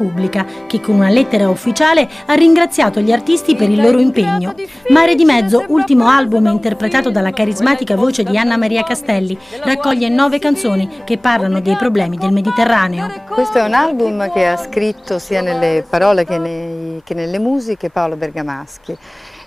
Repubblica, che con una lettera ufficiale ha ringraziato gli artisti per il loro impegno. Mare di Mezzo, ultimo album interpretato dalla carismatica voce di Anna Maria Castelli, raccoglie nove canzoni che parlano dei problemi del Mediterraneo. Questo è un album che ha scritto sia nelle parole che, nei, che nelle musiche Paolo Bergamaschi.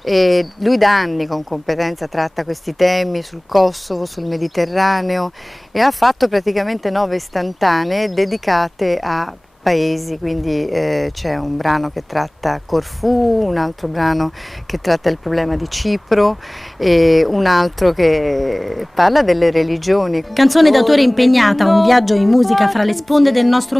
E lui da anni con competenza tratta questi temi sul Kosovo, sul Mediterraneo e ha fatto praticamente nove istantanee dedicate a paesi, quindi eh, c'è un brano che tratta Corfù, un altro brano che tratta il problema di Cipro e un altro che parla delle religioni. Canzone d'autore impegnata, un viaggio in musica fra le sponde del nostro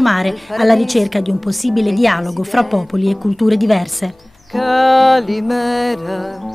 mare alla ricerca di un possibile dialogo fra popoli e culture diverse. Calimera,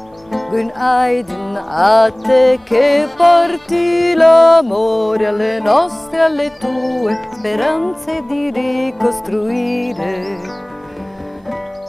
Te che porti l'amore alle nostre, alle tue speranze di ricostruire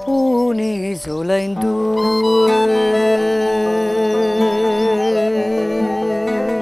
un'isola in due.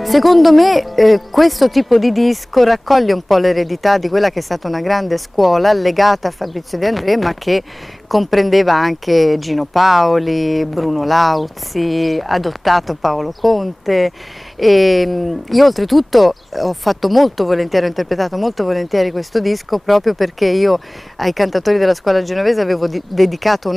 Secondo me eh, questo tipo di disco raccoglie un po' l'eredità di quella che è stata una grande scuola legata a Fabrizio De André ma che comprendeva anche Gino Paoli, Bruno Lauzi, adottato Paolo Conte e io oltretutto ho fatto molto volentieri, ho interpretato molto volentieri questo disco proprio perché io ai cantatori della scuola genovese avevo dedicato un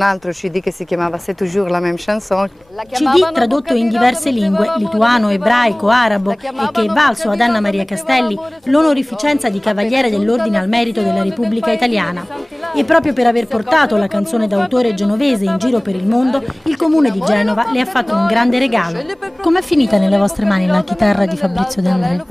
altro CD che si chiamava C'est toujours la même chanson. CD tradotto in diverse lingue, lituano, ebraico, arabo e che è valso ad Anna Maria Castelli l'onorificenza di Cavaliere dell'Ordine al Merito della Repubblica Italiana. E proprio per aver portato la canzone d'autore genovese in giro per il mondo, il comune di Genova le ha fatto un grande regalo. Com'è finita nelle vostre mani la chitarra di Fabrizio De André?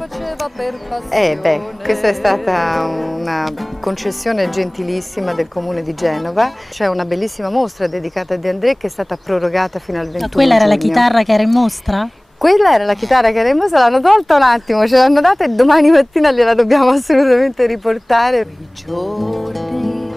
Eh beh, questa è stata una concessione gentilissima del comune di Genova. C'è una bellissima mostra dedicata a De André che è stata prorogata fino al 21 Ma quella era giugno. la chitarra che era in mostra? Quella era la chitarra che era in l'hanno tolta un attimo, ce l'hanno data e domani mattina gliela dobbiamo assolutamente riportare. I giorni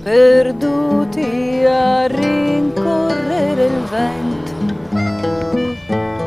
perduti a rincorrere il vento,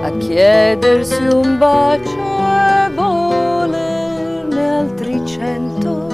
a chiedersi un bacio e volerne altri cento.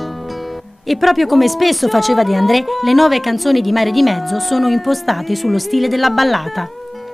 E proprio come spesso faceva De André, le nove canzoni di Mare di Mezzo sono impostate sullo stile della ballata.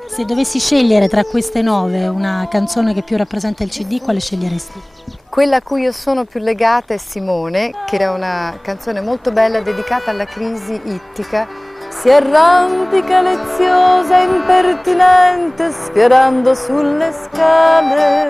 Se dovessi scegliere tra queste nove una canzone che più rappresenta il CD, quale sceglieresti? Quella a cui io sono più legata è Simone, che era una canzone molto bella dedicata alla crisi ittica. Si arrampica leziosa, impertinente, sfiorando sulle scale.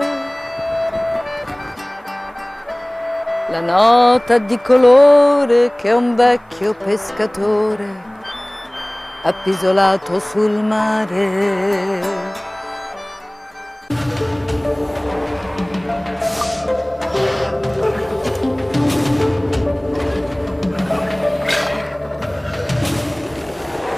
La nota di colore che un vecchio pescatore appisolato sul mare.